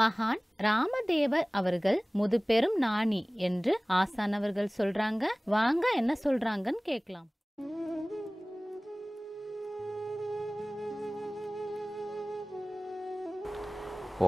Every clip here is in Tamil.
மகான் ராமதேவர் அவர்கள் முதுபெரும் நாணி என்று ஆசான் அவர்கள் சொல்றாங்க. வாங்க என்ன சொல்றாங்கன்னு கேட்கலாம்.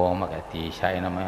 ஓம் அகத்தீஷாய நம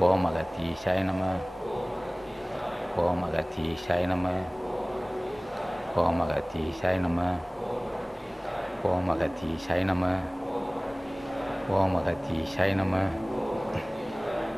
ஓம் அகத்தீஷாய நம ஓம் அகத்தீஷாய நம ஓம் அகத்தீஷாய நம ஓம் அகத்தீஷாய நம. ஓம் அகத்தீஷாய நம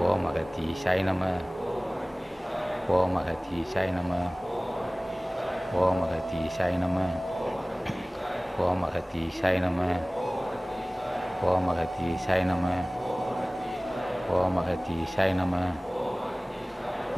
ஓம் அகத்தீஷாய சைனம. ஓம் அகத்தீஷாய நம ஓம் அகத்தீஷாய சைனம. ஓம் அகத்தீஷாய நம ஓம் அகத்தீசாய நம ஓம் அகத்தீசாய நம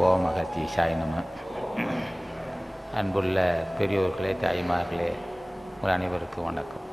ஓம் அகத்தீசாய சைனம. அன்புள்ள பெரியோர்களே தாய்மார்களே உங்கள் அனைவருக்கும் வணக்கம்.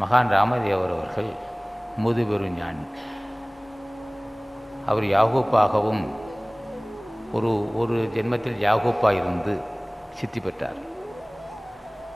மகான் ராமதேவர் அவர்கள் முதுபெரும் ஞானி. அவர் யாகூப்பாகவும் ஒரு ஒரு ஜென்மத்தில் யாகூப்பாக இருந்து சித்தி பெற்றார்.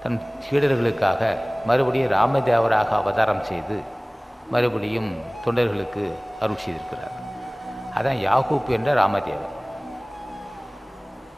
தன் சீடர்களுக்காக மறுபடியும் ராமதேவராக அவதாரம் செய்து மறுபடியும் தொண்டர்களுக்கு அருள் செய்திருக்கிறார். அதான் யாகூப் என்ற ராமதேவர்.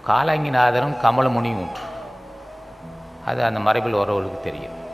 காலாங்கிநாதனும் கமலமுனியும் ஒன்று அது அந்த மரபில் வரவர்களுக்கு தெரியும்.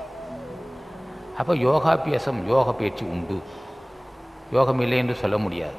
அப்போ யோகாபியாசம் யோக பயிற்சி உண்டு. யோகம் இல்லை என்று சொல்ல முடியாது.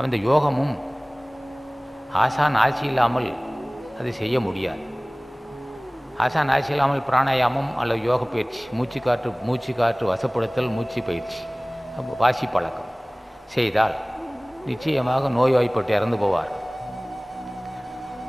அந்த யோகமும் ஆசான் ஆட்சி இல்லாமல் அது செய்ய முடியாது. ஆசான் ஆட்சி இல்லாமல் பிராணாயாமம் அல்லது யோக பயிற்சி மூச்சு காற்று மூச்சு காற்று வசப்படுத்தல் மூச்சு பயிற்சி வாசி பழக்கம் செய்தால் நிச்சயமாக நோய்வாய்ப்பட்டு இறந்து போவார்.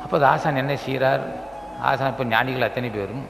அப்போ ஆசான் என்ன செய்கிறார் ஆசான் இப்போ ஞானிகள் அத்தனை பேரும்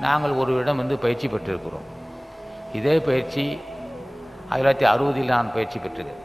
நாங்கள் ஒரு இடம் வந்து பயிற்சி பெற்றிருக்கிறோம். இதே பயிற்சி ஆயிரத்தி தொள்ளாயிரத்தி அறுபதில் நான் பயிற்சி பெற்றேன்.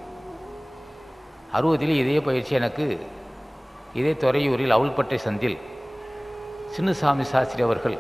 அறுபதில் இதே பயிற்சி எனக்கு இதே துறையூரில் அவுள்பட்டை சந்தில் சின்னசாமி சாஸ்திரி அவர்கள்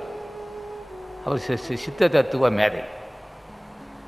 அவர் சி- சி- சித்த தத்துவ மேதை.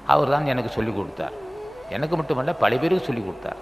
அவர் தான் எனக்கு சொல்லிக் கொடுத்தார். எனக்கு மட்டுமல்ல பல பேருக்கு சொல்லிக் கொடுத்தார்.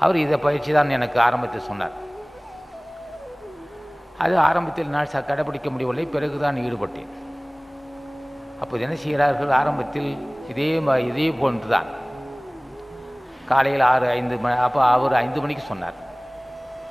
அவர் இதை பயிற்சி தான் எனக்கு ஆரம்பத்தில் சொன்னார். அது ஆரம்பத்தில் நான் ச கடைபிடிக்க முடியவில்லை பிறகுதான் ஈடுபட்டேன். அப்போது என்ன செய்கிறார்கள்? ஆரம்பத்தில் இதே ம- இதே போன்று தான் காலையில் ஆறு ஐந்து மணி அப்போ அவர் ஐந்து மணிக்கு சொன்னார்.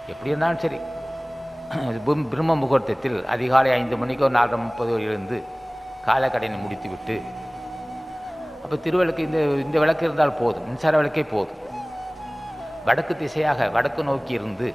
எப்படி இருந்தாலும் சரி. பிரம்- பிரம்ம முகூர்த்தத்தில் அதிகாலை ஐந்து மணிக்கோ நாலரை முப்பது எழுந்து காலக்கடனை முடித்துவிட்டு அப்போ திருவிளக்கு இந்த இந்த விளக்கு இருந்தால் போதும் மின்சார விளக்கே போதும். வடக்கு திசையாக வடக்கு நோக்கி இருந்து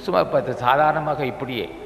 சும்மா இப்போ சாதாரணமாக இப்படியே.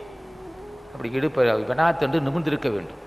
அப்படி இடுப்பை வினாத்தண்டு நிமிர்ந்திருக்க வேண்டும்.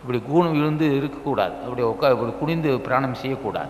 இப்படி கூணம் விழுந்து இருக்கக்கூடாது. அப்படி உட்கா இப்படி குனிந்து பிராணம் செய்யக்கூடாது.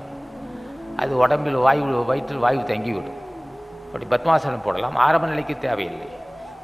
அது உடம்பில் வாயு வயிற்றில் வாயு தங்கிவிடும். அப்படி பத்மாசனம் போடலாம். ஆரம்ப நிலைக்கு தேவையில்லை.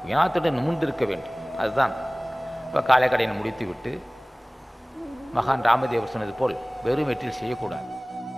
வினாத்துடன் நிமிர்ந்திருக்க வேண்டும். அதுதான். இப்போ காலைக்கடையை முடித்து விட்டு மகான் ராமதேவர் சொன்னது போல் வெறும் வெற்றில் செய்யக்கூடாது.